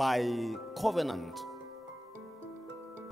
by covenant.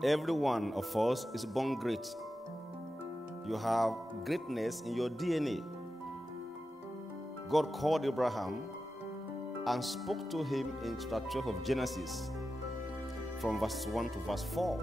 Every one of us is born great. You have greatness in your DNA. God called Abraham and spoke to him in chapter 12 of Genesis, from verse 1 to verse 4.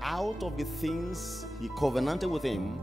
Out of the things he covenanted with him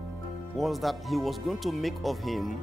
was that he was going to make of him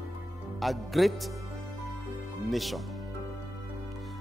a great nation.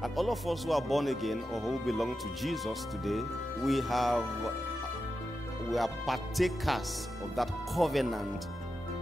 And all of us who are born again or who belong to Jesus today, we have we are partakers of that covenant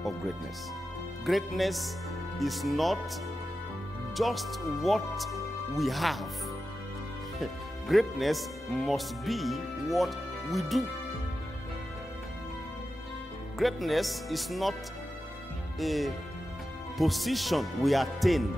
of greatness. Greatness is not just what we have. greatness must be what we do. Greatness is not a position we attain,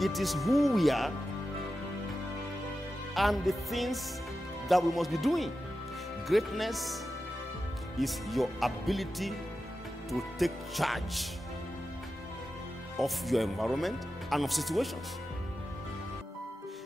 it is who we are and the things that we must be doing. Greatness is your ability to take charge of your environment and of situations.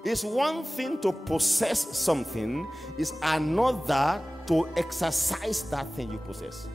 It's one thing to possess something, it's another to exercise that thing you possess.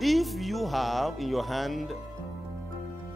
If you have in your hand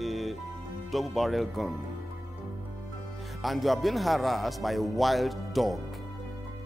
a double barrel gun and you are being harassed by a wild dog,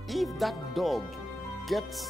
if that dog gets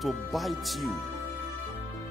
to bite you,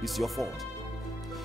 it's your fault.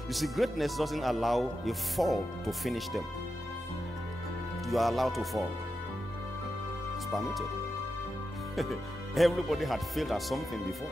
You see, greatness doesn't allow a fall to finish them. You are allowed to fall. It's permitted. Everybody had failed at something before.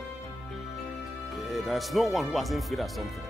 Eh, There's no one who hasn't failed at something.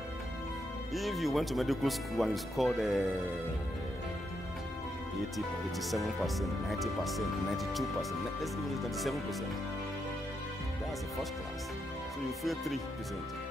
If you went to medical school and you scored uh, 80, 87%, 90%, 92%, let's even use 97%. That's the first class. So you fail 3%.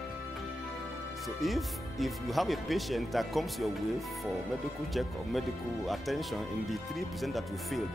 So if if you have a patient that comes your way for medical check or medical attention in the 3% that you failed,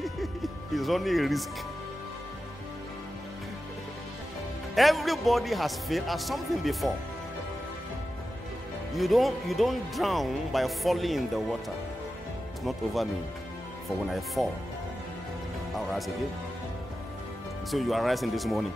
it's only a risk. Everybody has failed at something before. You don't you don't drown by falling in the water. Not over me. For when I fall, I'll rise again. So you are rising this morning.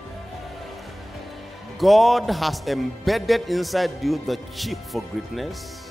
God has embedded inside you the chip for greatness.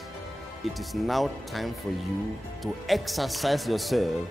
It is now time for you to exercise yourself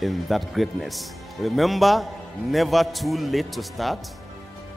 in that greatness. Remember, never too late to start,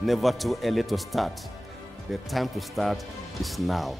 never too early to start. The time to start is now.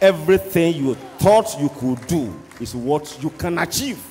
Everything you thought you could do is what you can achieve.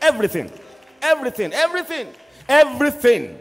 Everything. Everything. Everything. Everything